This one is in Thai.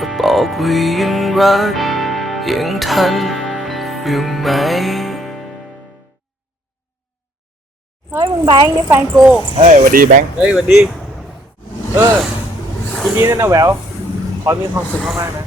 จะบอกว่ายังรัก ยังทันอยู่ไหม เฮ้ยมึงแบงค์นี่แฟนกูเฮ้ยสวัสดีแบงค์ เฮ้ยสวัสดี เออทีนี้นั่นนะแหวว ขอมีความสุขมากๆนะ